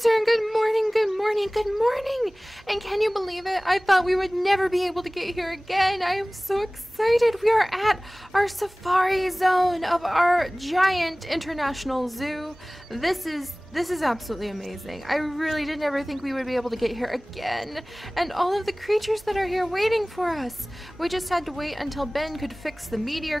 good morning, good morning, good morning. And can you believe it? I thought we would never be able to get here again. I am so excited. We are at our safari zone of our giant international zoo. This is this is absolutely amazing. I really did never think we would be able to get here again. And all of the creatures that are here waiting for us. We just had to wait until Ben could fix the meteor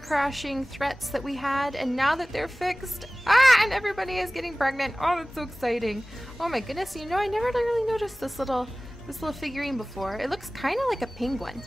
crashing threats that we had. And now that they're fixed, ah, and everybody is getting pregnant. Oh, that's so exciting. Oh my goodness, you know, I never really noticed this little, this little figurine before. It looks kind of like a penguin.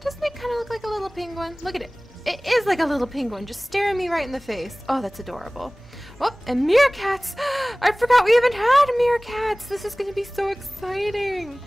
Doesn't it kind of look like a little penguin? Look at it. It is like a little penguin, just staring me right in the face. Oh, that's adorable. Oh, and meerkats! I forgot we even had meerkats! This is going to be so exciting!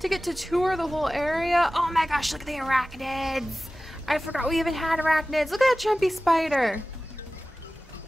To get to tour the whole area. Oh my gosh, look at the arachnids! I forgot we even had arachnids. Look at that jumpy spider!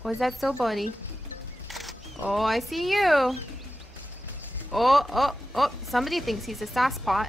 Oh, Was that so, buddy? Oh, I see you! Oh, oh, oh, somebody thinks he's a sasspot.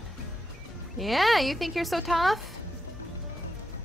Yeah, you think you're so tough?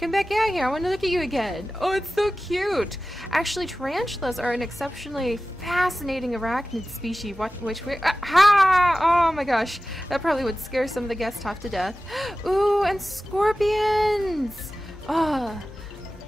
Come back out here. I want to look at you again. Oh, it's so cute. Actually, tarantulas are an exceptionally fascinating arachnid species, which we... Uh, ha! Oh my gosh. That probably would scare some of the guests off to death. Ooh, and scorpions! Oh.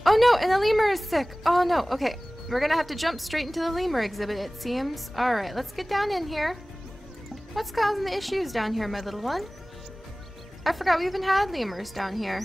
Oh no, and the lemur is sick. Oh no. Okay, we're gonna have to jump straight into the lemur exhibit, it seems. Alright, let's get down in here. What's causing the issues down here, my little one? I forgot we even had lemurs down here.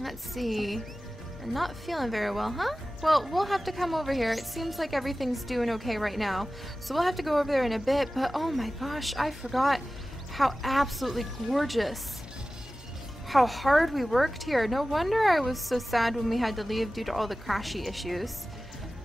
Let's see. I'm not feeling very well, huh? Well, we'll have to come over here. It seems like everything's doing okay right now. So we'll have to go over there in a bit, but oh my gosh, I forgot how absolutely gorgeous. How hard we worked here. No wonder I was so sad when we had to leave due to all the crashy issues.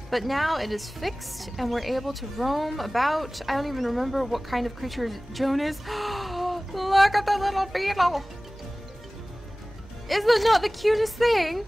But now it is fixed and we're able to roam about. I don't even remember what kind of creature Joan is. Look at the little beetle! Is that not the cutest thing?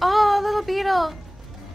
Oh, little beetle.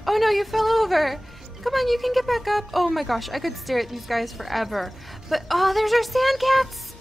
Oh no, you fell over. Come on, you can get back up. Oh my gosh, I could stare at these guys forever. But, oh, there's our sand cats.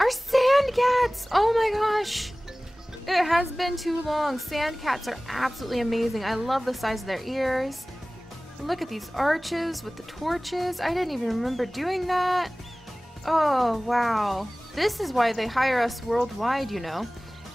Our sand cats. Oh my gosh. It has been too long. Sand cats are absolutely amazing. I love the size of their ears. Look at these arches with the torches. I didn't even remember doing that. Oh, wow. This is why they hire us worldwide, you know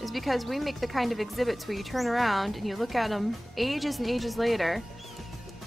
is because we make the kind of exhibits where you turn around and you look at them ages and ages later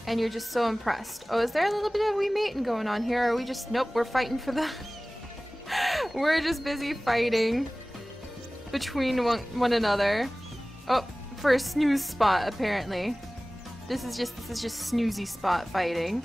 and you're just so impressed. Oh, is there a little bit of we mating going on here? Are we just, nope, we're fighting for the, we're just busy fighting between one, one another. Oh, for a snooze spot, apparently. This is just, this is just snoozy spot fighting.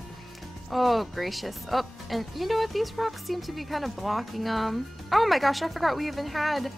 Oh, gracious. Oh, and you know what? These rocks seem to be kind of blocking them. Oh my gosh, I forgot we even had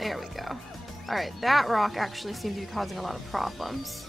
there we go. Alright, that rock actually seemed to be causing a lot of problems.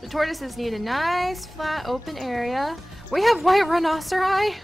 The tortoises need a nice, flat, open area. We have white rhinoceri!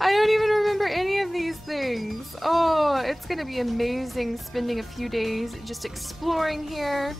I don't even remember any of these things. Oh, it's gonna be amazing spending a few days just exploring here,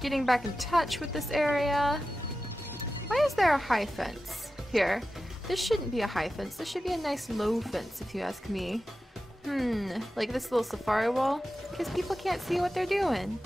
getting back in touch with this area. Why is there a high fence here? This shouldn't be a high fence. This should be a nice low fence, if you ask me. Hmm, like this little safari wall? Because people can't see what they're doing.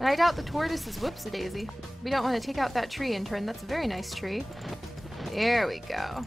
And I doubt the tortoise is whoops-a-daisy. We don't want to take out that tree in turn. That's a very nice tree. There we go.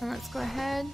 And let's go ahead.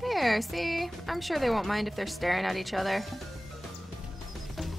There, see? I'm sure they won't mind if they're staring at each other.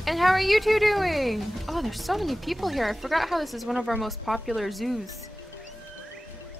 And how are you two doing? Oh, there's so many people here. I forgot how this is one of our most popular zoos.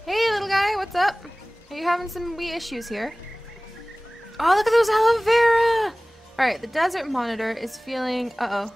Hey, little guy, what's up? Are you having some wee issues here? Oh, look at those aloe vera! Alright, the desert monitor is feeling... Uh-oh.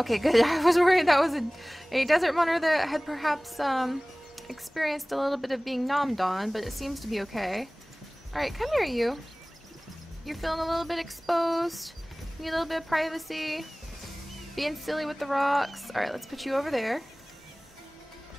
Okay, good. I was worried that was a, a desert monitor that had perhaps um, experienced a little bit of being nommed on, but it seems to be okay. Alright, come here, you. You're feeling a little bit exposed. Need a little bit of privacy. Being silly with the rocks. Alright, let's put you over there.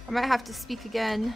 I might have to speak again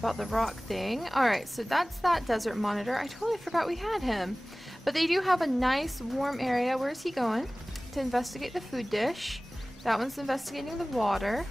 about the rock thing. Alright, so that's that desert monitor. I totally forgot we had him. But they do have a nice warm area. Where's he going? To investigate the food dish. That one's investigating the water.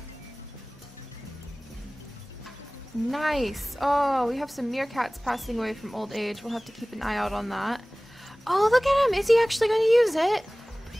Nice. Oh, we have some meerkats passing away from old age. We'll have to keep an eye out on that. Oh, look at him. Is he actually going to use it?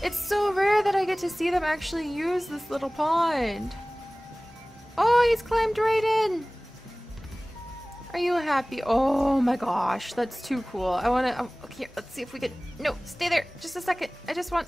It's so rare that I get to see them actually use this little pond. Oh, he's climbed right in. Are you happy? Oh my gosh, that's too cool. I want to. Oh, okay, let's see if we can. No, stay there. Just a second. I just want.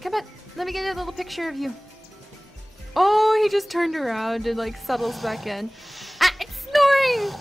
Come on. Let me get a little picture of you. Oh, he just turned around and like settles back in. Ah, it's snoring!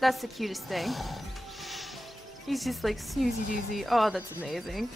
That's the cutest thing. He's just like snoozy doozy. Oh, that's amazing.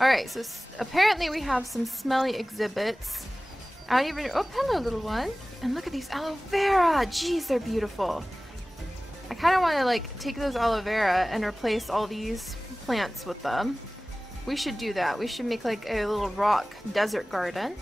Alright, so apparently we have some smelly exhibits. I even- oh, hello little one. And look at these aloe vera! Jeez, they're beautiful. I kind of want to like take those aloe vera and replace all these plants with them. We should do that. We should make like a little rock desert garden.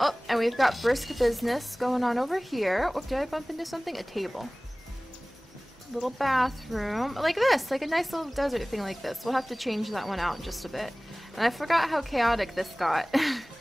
Oh, and we've got brisk business going on over here. Oh, did I bump into something? A table. Little bathroom. Like this, like a nice little desert thing like this. We'll have to change that one out in just a bit. And I forgot how chaotic this got.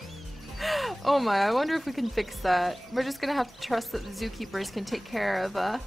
oh my, I wonder if we can fix that. We're just gonna have to trust that the zookeepers can take care of uh,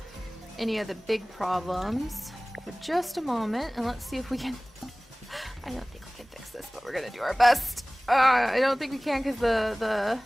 any of the big problems. For just a moment, and let's see if we can... I don't think we can fix this, but we're gonna do our best. Uh, I don't think we can because the, the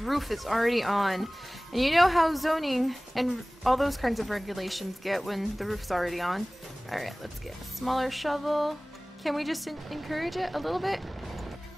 roof is already on. And you know how zoning and all those kinds of regulations get when the roof's already on. Alright, let's get a smaller shovel. Can we just encourage it a little bit?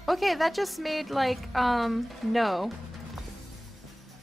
Okay, that just made like, um, no.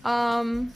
Um,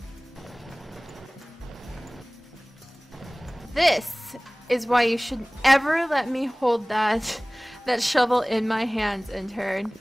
this is why you should ever let me hold that, that shovel in my hands intern.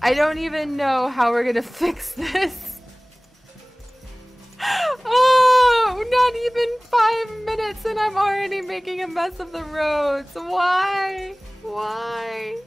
I don't even know how we're gonna fix this. oh, not even five minutes and I'm already making a mess of the roads. Why? Why?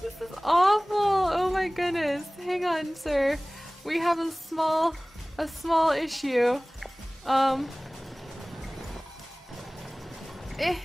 This is awful. Oh my goodness. Hang on, sir. We have a small, a small issue. Um. Eh.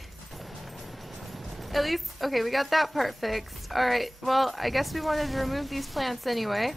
At least, okay, we got that part fixed. Alright, well, I guess we wanted to remove these plants anyway.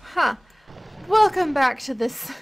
Huh. Welcome back to this,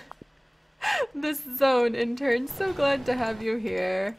this zone, intern. So glad to have you here.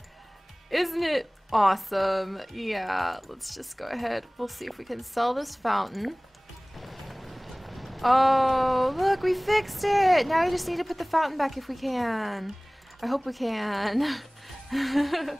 Isn't it awesome? Yeah, let's just go ahead. We'll see if we can sell this fountain. Oh, look, we fixed it! Now we just need to put the fountain back if we can. I hope we can.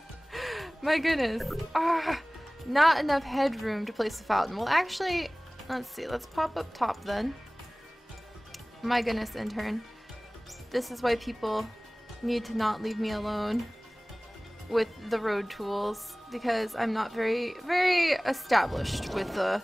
My goodness. Ah, not enough headroom to place the fountain. Well, actually, let's see. Let's pop up top then. My goodness, intern. This is why people need to not leave me alone with the road tools because I'm not very, very established with the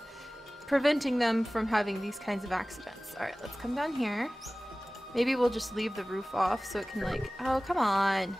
preventing them from having these kinds of accidents. Alright, let's come down here. Maybe we'll just leave the roof off so it can like, oh, come on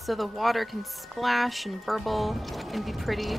so the water can splash and burble and be pretty.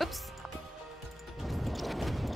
Oops.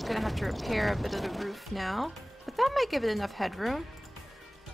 Gonna have to repair a bit of the roof now. But that might give it enough headroom.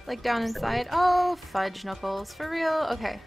Like down inside. Oh, fudge knuckles. For real? Okay.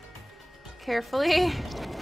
Carefully.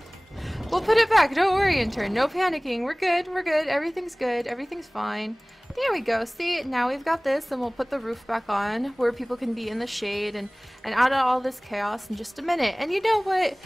we'll put it back. Don't worry, intern. No panicking. We're good. We're good. Everything's good. Everything's fine. There we go. See, now we've got this and we'll put the roof back on where people can be in the shade and, and out of all this chaos in just a minute. And you know what?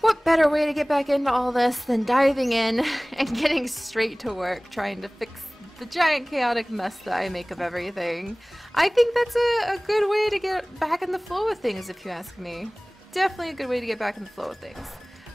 What better way to get back into all this than diving in and getting straight to work trying to fix the giant chaotic mess that I make of everything. I think that's a, a good way to get back in the flow of things if you ask me. Definitely a good way to get back in the flow of things.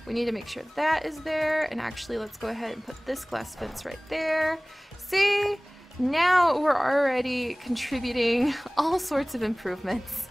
We need to make sure that is there and actually let's go ahead and put this glass fence right there. See? now we're already contributing all sorts of improvements.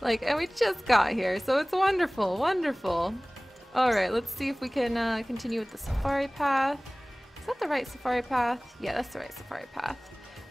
Like, and we just got here, so it's wonderful, wonderful. Alright, let's see if we can uh, continue with the safari path. Is that the right safari path? Yeah, that's the right safari path.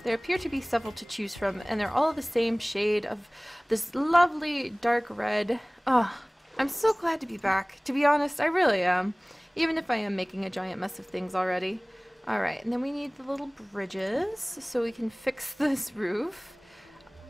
There appear to be several to choose from, and they're all the same shade of this lovely dark red. Oh, I'm so glad to be back. To be honest, I really am. Even if I am making a giant mess of things already. Alright, and then we need the little bridges so we can fix this roof.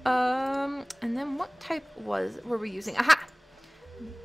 Um, and then what type was were we using? Aha!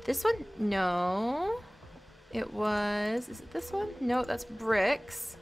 This one? No. It was, is it this one? No, that's bricks.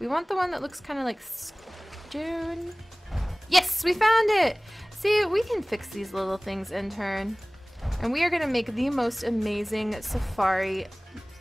We want the one that looks kind of like stone. Yes, we found it! See, we can fix these little things in turn. And we are going to make the most amazing safari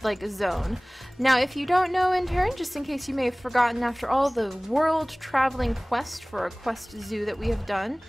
like zone. Now, if you don't know intern, just in case you may have forgotten after all the world traveling quest for a quest zoo that we have done,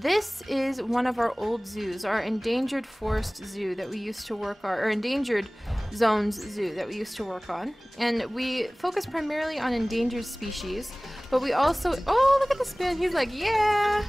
This is one of our old zoos, our endangered forest zoo that we used to work on, or endangered zones zoo that we used to work on. And we focus primarily on endangered species, but we also, oh, look at the spin. He's like, yeah,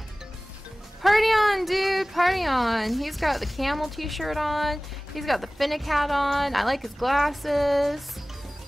party on, dude, party on. He's got the camel t-shirt on. He's got the fennec hat on. I like his glasses.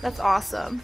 That's awesome.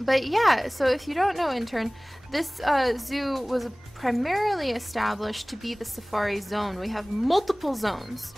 But yeah, so if you don't know, intern, this uh, zoo was primarily established to be the safari zone. We have multiple zones,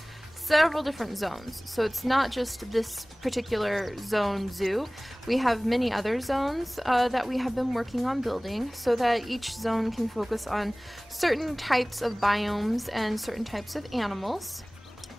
several different zones. So it's not just this particular zone zoo. We have many other zones uh, that we have been working on building so that each zone can focus on certain types of biomes and certain types of animals.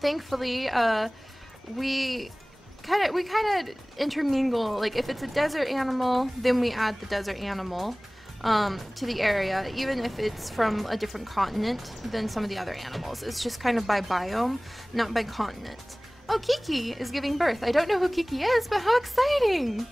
Thankfully, uh, we kind of we kind of intermingle. Like if it's a desert animal, then we add the desert animal um, to the area, even if it's from a different continent than some of the other animals. It's just kind of by biome, not by continent. Oh, Kiki is giving birth. I don't know who Kiki is, but how exciting!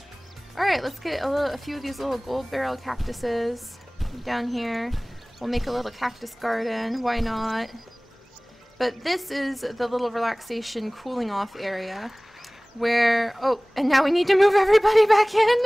Alright, let's get a, little, a few of these little gold barrel cactuses down here. We'll make a little cactus garden. Why not? But this is the little relaxation cooling off area where... Oh, and now we need to move everybody back in!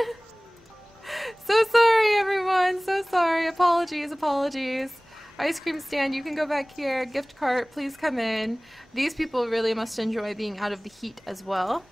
so sorry, everyone. So sorry. Apologies, apologies. Ice cream stand, you can go back here. Gift cart, please come in. These people really must enjoy being out of the heat as well.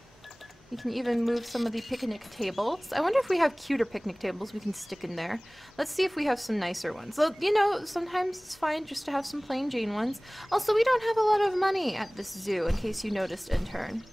You can even move some of the picnic tables. I wonder if we have cuter picnic tables we can stick in there. Let's see if we have some nicer ones. So, you know, sometimes it's fine just to have some plain Jane ones. Also, we don't have a lot of money at this zoo, in case you noticed, intern.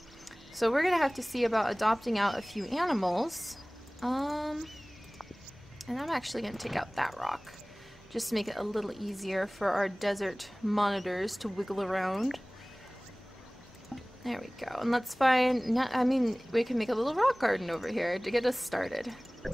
So we're going to have to see about adopting out a few animals. Um, and I'm actually going to take out that rock. Just to make it a little easier for our desert monitors to wiggle around. There we go. And let's find, I mean, we can make a little rock garden over here to get us started.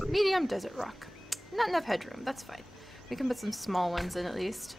Medium desert rock. Not enough headroom, that's fine. We can put some small ones in at least.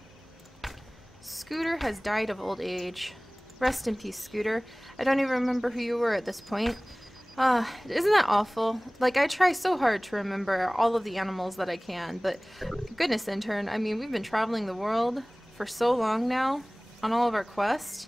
Scooter has died of old age. Rest in peace, Scooter. I don't even remember who you were at this point. Uh, isn't that awful? Like, I try so hard to remember all of the animals that I can, but goodness, intern, I mean, we've been traveling the world for so long now on all of our quests.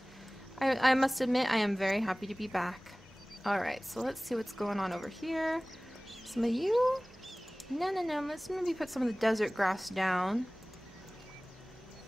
I, I must admit, I am very happy to be back. Alright, so let's see what's going on over here. Some of you? No, no, no, let's maybe put some of the desert grass down.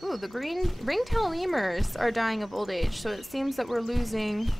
Ooh, the green ringtail lemurs are dying of old age, so it seems that we're losing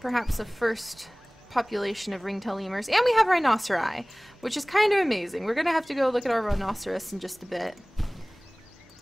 perhaps a first population of ringtail lemurs. And we have rhinoceri, which is kind of amazing. We're going to have to go look at our rhinoceros in just a bit.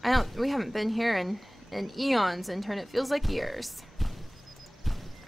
I don't, we haven't been here in, in eons it feels like years.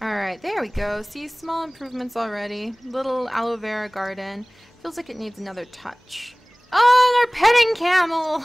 Alright, there we go. See, small improvements already. Little aloe vera garden. Feels like it needs another touch. Oh, and our petting camel!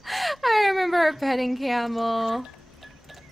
I remember our petting camel.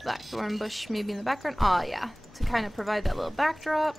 Blackthorn bush maybe in the background. Oh, yeah. To kind of provide that little backdrop.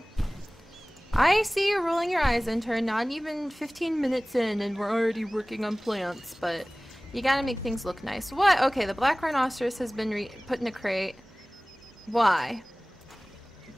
I see you rolling your eyes, intern. Not even 15 minutes in and we're already working on plants, but you gotta make things look nice. What? Okay, the black rhinoceros has been put in a crate. Why?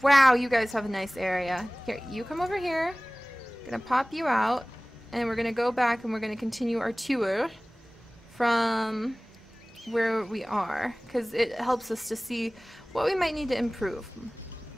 Wow, you guys have a nice area. Here, you come over here. I'm Gonna pop you out. And we're gonna go back and we're gonna continue our tour from where we are. Because it helps us to see what we might need to improve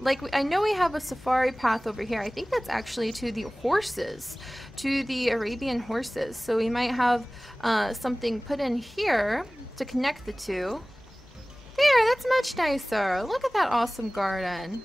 like I know we have a safari path over here. I think that's actually to the horses, to the Arabian horses. So we might have uh, something put in here to connect the two. There, that's much nicer. Look at that awesome garden.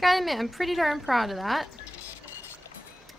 Gotta admit, I'm pretty darn proud of that.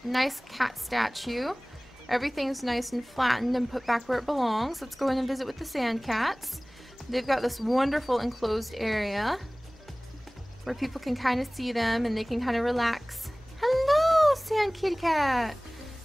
Nice cat statue. Everything's nice and flattened and put back where it belongs. Let's go in and visit with the sand cats. They've got this wonderful enclosed area where people can kind of see them and they can kind of relax. Hello, Sand Kitty Cat.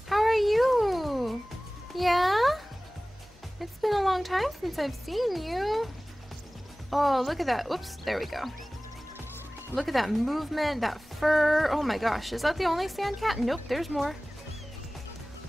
How are you? Yeah? It's been a long time since I've seen you. Oh, look at that. Oops, there we go. Look at that movement, that fur. Oh my gosh, is that the only sand cat? Nope, there's more.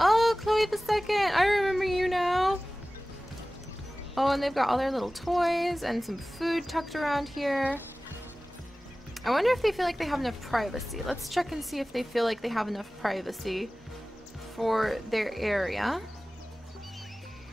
Oh, Chloe the second. I remember you now. Oh, and they've got all their little toys and some food tucked around here. I wonder if they feel like they have enough privacy. Let's check and see if they feel like they have enough privacy for their area.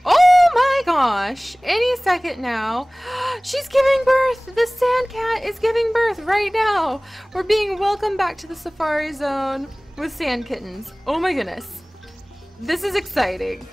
Oh my gosh. Any second now. She's giving birth. The sand cat is giving birth right now. We're being welcomed back to the safari zone with sand kittens. Oh my goodness. This is exciting.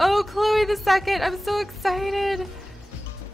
Oh, Chloe the second. I'm so excited.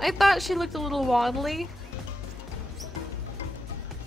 I thought she looked a little waddly.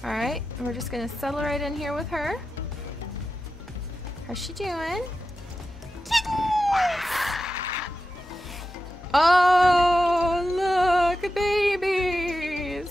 Alright, we're just gonna settle right in here with her. How's she doing? Kittens! Oh, look, babies.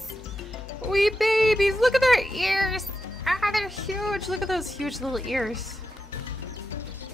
We babies. Look at their ears. Ah, they're huge. Look at those huge little ears.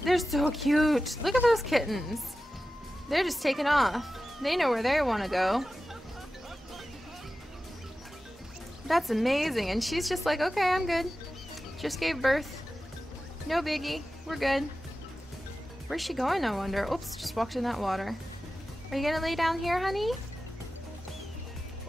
They're so cute. Look at those kittens. They're just taking off. They know where they want to go. That's amazing. And she's just like, okay, I'm good. Just gave birth. No biggie. We're good. Where's she going, I wonder? Oops, just walked in that water. Are you gonna lay down here, honey?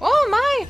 Oh my!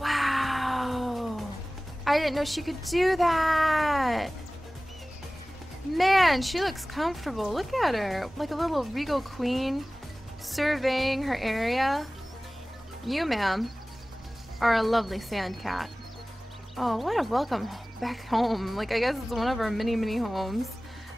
wow! I didn't know she could do that! Man, she looks comfortable. Look at her. Like a little regal queen surveying her area. You, ma'am, are a lovely sand cat. Oh, what a welcome back home. Like, I guess it's one of our many, many homes.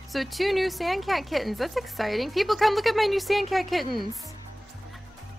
So two new Sandcat kittens. That's exciting. People come look at my new Sandcat kittens.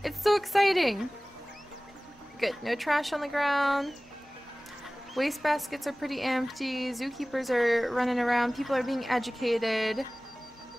It's so exciting. Good. No trash on the ground. Waste baskets are pretty empty. Zookeepers are running around. People are being educated.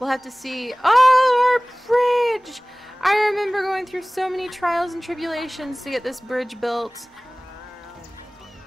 We'll have to see. Oh, our bridge! I remember going through so many trials and tribulations to get this bridge built.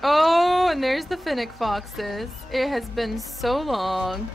Oh, and there's the Fennec foxes. It has been so long.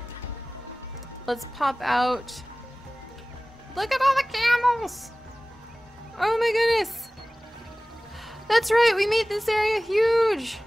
Let's pop out. Look at all the camels! Oh my goodness! That's right, we made this area huge!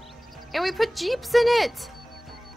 And we put jeeps in it!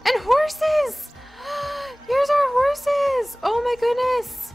And horses! Here's our horses! Oh my goodness!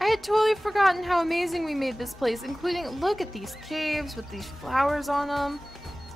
I had totally forgotten how amazing we made this place, including, look at these caves with these flowers on them.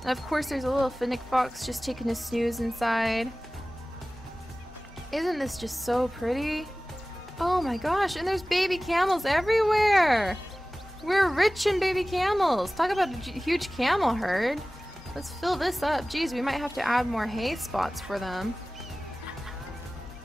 And of course there's a little Fennec fox just taking a snooze inside. Isn't this just so pretty? Oh my gosh, and there's baby camels everywhere! We're rich in baby camels! Talk about a huge camel herd. Let's fill this up. Geez, we might have to add more hay spots for them.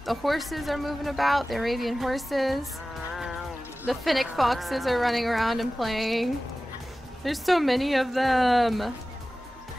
The horses are moving about, the Arabian horses. The Fennec foxes are running around and playing. There's so many of them.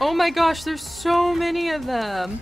Oh my gosh, there's so many of them.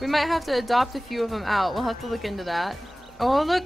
We might have to adopt a few of them out. We'll have to look into that. Oh, look!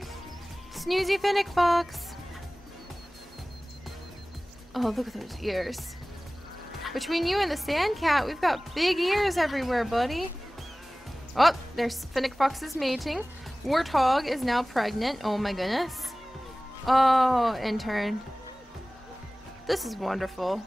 Snoozy Fennec Fox! Oh, look at those ears. Between you and the Sand Cat, we've got big ears everywhere, buddy. Oh, there's Fennec Fox's mating. Warthog is now pregnant. Oh my goodness. Oh, intern. This is wonderful.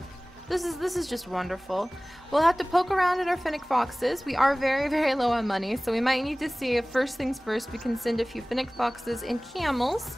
This is this is just wonderful. We'll have to poke around at our Fennec Foxes. We are very, very low on money, so we might need to see if first things first we can send a few Fennec Foxes and camels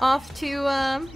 off to um,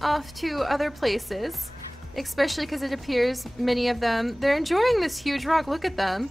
off to other places. Especially because it appears many of them, they're enjoying this huge rock. Look at them.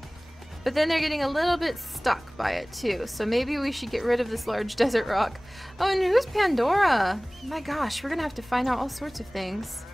But then they're getting a little bit stuck by it too. So maybe we should get rid of this large desert rock. Oh, and who's Pandora? My gosh, we're gonna have to find out all sorts of things.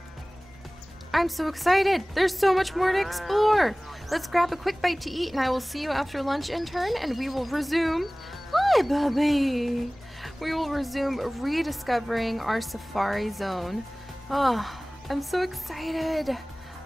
I'm so excited! There's so much more to explore! Let's grab a quick bite to eat and I will see you after lunch, intern, and we will resume... Hi, Bubby! We will resume rediscovering our safari zone. Oh, I'm so excited!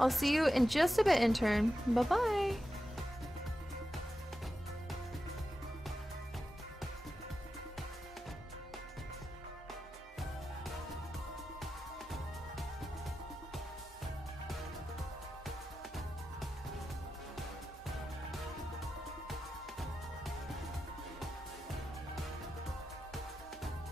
I'll see you in just a bit, intern. Bye-bye!